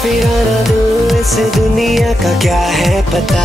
काफिराना दिल से दुनिया का क्या है पता?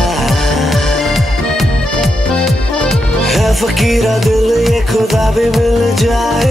है फकीरा दिल, ये खुदा भी मिल जाए।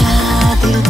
लगा दिल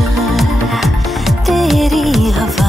तेरी हवा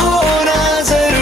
हो ना जरूर